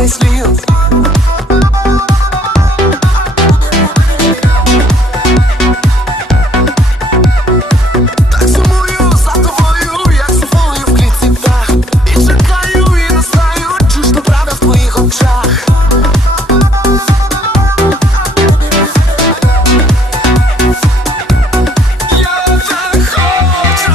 this feels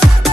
Peace.